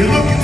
You look